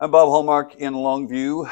I'm Bob Hallmark in Longview.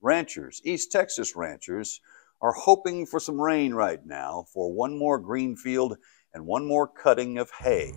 Ranchers, East Texas ranchers, are hoping for some rain right now for one more green field and one more cutting of hay.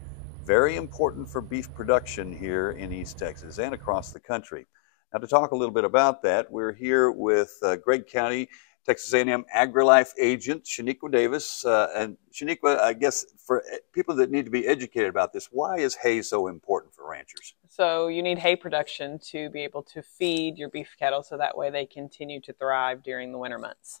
Very important for beef production here in East Texas and across the country. Now to talk a little bit about that, we're here with uh, Gregg County Texas A&M AgriLife agent Shaniqua Davis. Uh, and Shaniqua, I guess for eh, people that need to be educated about this, why is hay so important for ranchers? So you need hay production to be able to feed your beef cattle so that way they continue to thrive during the winter months.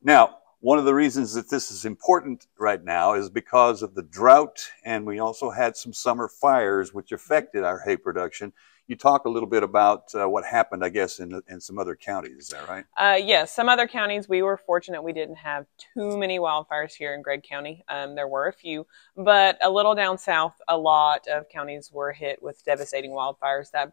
Now, one of the reasons that this is important right now is because of the drought, and we also had some summer fires which mm-hmm. affected our hay production you talk a little bit about uh, what happened, I guess, in, in some other counties. Is that right? Uh, yes, some other counties. We were fortunate we didn't have too many wildfires here in Gregg County. Um, there were a few, but a little down south, a lot of counties were hit with devastating wildfires that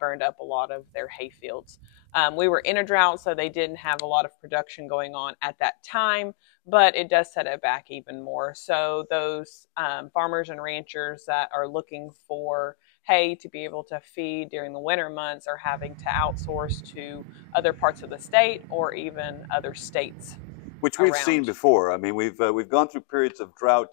burned up a lot of their hay fields. Um, we were in a drought, so they didn't have a lot of production going on at that time, but it does set it back even more. So those um, farmers and ranchers that are looking for hay to be able to feed during the winter months are having to outsource to other parts of the state or even other states. Which we've around. seen before. I mean, we've uh, we've gone through periods of drought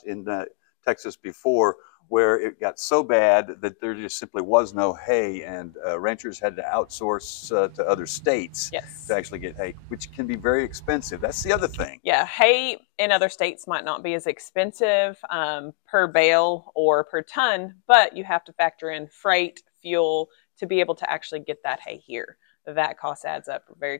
in uh, Texas before where it got so bad that there just simply was no hay, and uh, ranchers had to outsource uh, to other states yes. to actually get hay, which can be very expensive. That's the other thing. Yeah, hay in other states might not be as expensive um, per bale or per ton, but you have to factor in freight, fuel to be able to actually get that hay here. That cost adds up very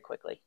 quickly.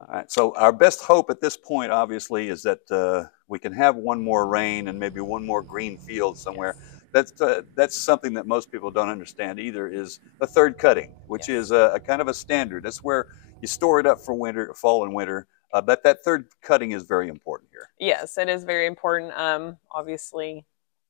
All right. So our best hope at this point, obviously, is that uh, we can have one more rain and maybe one more green field somewhere. Yes that's uh, that's something that most people don't understand either is a third cutting, which yes. is a, a, kind of a standard. That's where you store it up for winter, fall and winter. Uh, but that third cutting is very important here. Yes, it is very important. Um, obviously,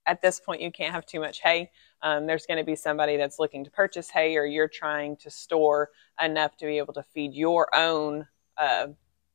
at this point, you can't have too much hay. Um, there's going to be somebody that's looking to purchase hay, or you're trying to store enough to be able to feed your own uh,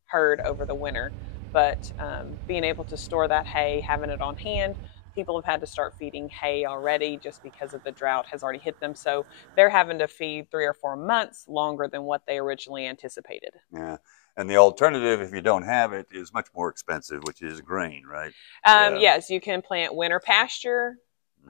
herd over the winter. But um, being able to store that hay, having it on hand, people have had to start feeding hay already just because of the drought has already hit them. So they're having to feed three or four months longer than what they originally anticipated. Yeah. And the alternative, if you don't have it, is much more expensive, which is grain, right? Um, yeah. Yes, you can plant winter pasture,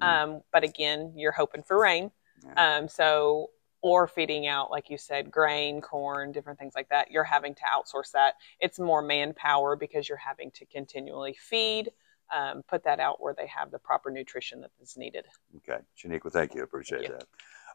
mm-hmm. um, but again, you're hoping for rain. Yeah. Um, so, or feeding out, like you said, grain, corn, different things like that. You're having to outsource that. It's more manpower because you're having to continually feed um, put that out where they have the proper nutrition that is needed. Okay. Shaniqua, thank you. Appreciate you. that.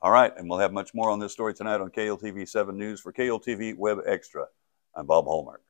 All right. And we'll have much more on this story tonight on KLTV 7 News for KLTV Web Extra. I'm Bob Hallmark.